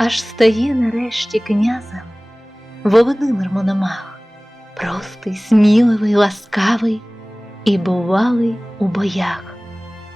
аж стає нарешті князем Володимир Мономах, простий, сміливий, ласкавий і бувалий у боях.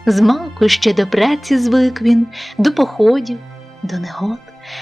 Змалку ще до праці звик він, до походів, до негод.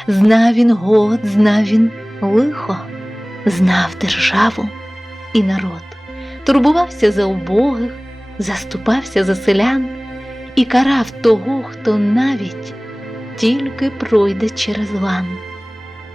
Знав він голод, знав він лихо, знав державу і народ, турбувався за убогих, заступався за селян і карав того, хто навіть тільки пройде через лан.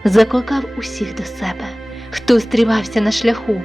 Закликав усіх до себе, хто стрівався на шляху,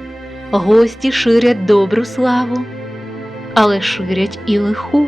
гості ширять добру славу, але ширять і лиху.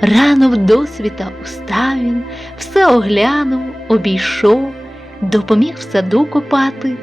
Рано в досвіта устав він, все оглянув, обійшов, допоміг в саду копати,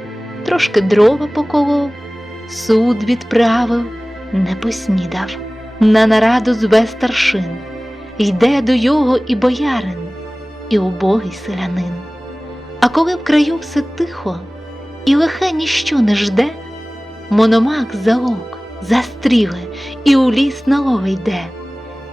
трошки дрова поколов, суд відправив, не поснідав, на нараду зве старшин, йде до його і боярин, і убогий селянин. А коли в краю все тихо, і лихе ніщо не жде, мономак за лук, за і у ліс на лови йде.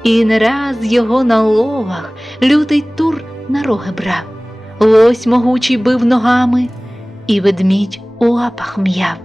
І не раз його на ловах лютий тур на роги брав, лось могучий бив ногами, і ведмідь у лапах м'яв.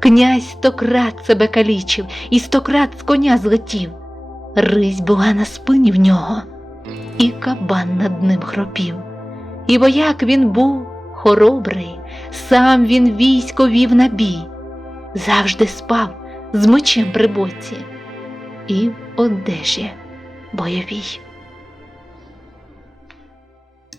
Князь стократ себе калічив і стократ з коня злетів. Рись була на спині в нього, і кабан над ним хропів. І вояк він був хоробрий, сам він військо вів на бій, завжди спав з мечем при боці і в одежі бойовій.